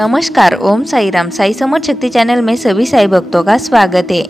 नमस्कार, ओम साई राम साई समर्थ शक्ति चैनल में सभी साई भक्तों का स्वागत है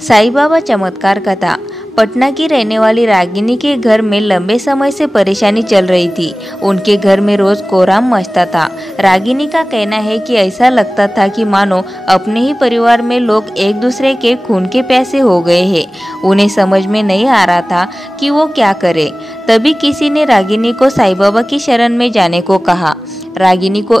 साई बाबा चमत्कार कथा. पटना की रहने वाली रागिनी के घर में लंबे समय से परेशानी चल रही थी. उनके घर में रोज कोराम मचता था. रागिनी का कहना है कि ऐसा लगता था कि मानो अपने ही परिवार में लोग एक दूसरे के खून के पैसे हो गए हैं. उन्हें समझ में नहीं आ रहा था कि वो क्या करे. तभी किसी ने रागिनी को साई बाबा की शरण में जाने को कहा. रागिनी को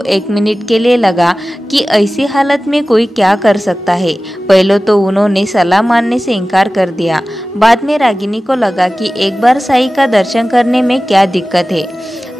एक मिनट के लिए लगा कि ऐसी हालत में कोई क्या कर सकता है। पहले तो उन्होंने सलाह मानने से इनकार कर दिया। बाद में रागिनी को लगा कि एक बार साई का दर्शन करने में क्या दिक्कत है।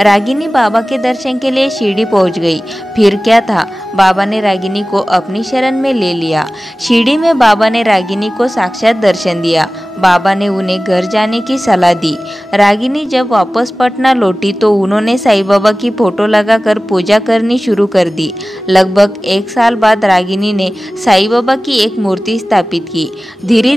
रागिनी बाबा के दर्शन के लिए शिरडी पहुँच गई। फिर क्या था? बाबा ने रागिनी को अपनी शरण में ले लिया। शिरडी में बाबा ने रागिनी को साक्षात दर्शन दिया। बाबा ने उन्हें घर जाने की सलाह दी। रागिनी जब वापस पटना लौटी तो उन्होंने साईं बाबा की फ़ोटो लगाकर पूजा करनी शुरू कर दी। लगभग एक साल बाद रागिनी ने साईं बाबा की एक मूर्ति स्थापित की। धीरे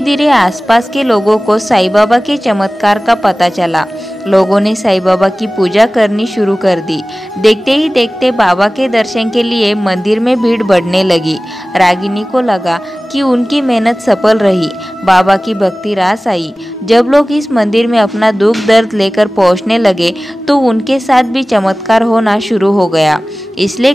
धीरे आसपास के लोगों को साईं बाबा के चमत्कार का पता चला। लोगों ने साईं बाबा की पूजा करनी शुरू कर दी। देखते ही देखते बाबा के दर्शन के लिए मंदिर में भीड़ बढ़ने लगी। रागिनी को लगा कि उनकी मेहनत सफल रही। बाबा की भक्ति रास आई। जब लोग इस मंदिर में अपना दुख दर्द लेकर पहुँचने लगे तो उनके साथ भी चमत्कार होना शुरू हो गया। इसलिए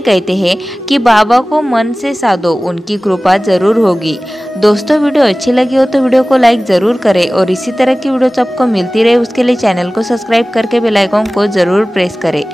कहते हैं कि बाबा को मन से साधो, उनकी कृपा ज़रूर होगी। दोस्तों, वीडियो अच्छी लगी हो तो वीडियो को लाइक ज़रूर करें और इसी तरह की वीडियो सबको मिलती रहे, उसके लिए चैनल को सब्सक्राइब करके बेलाइकॉन को ज़रूर प्रेस करें।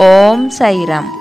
ओम साई राम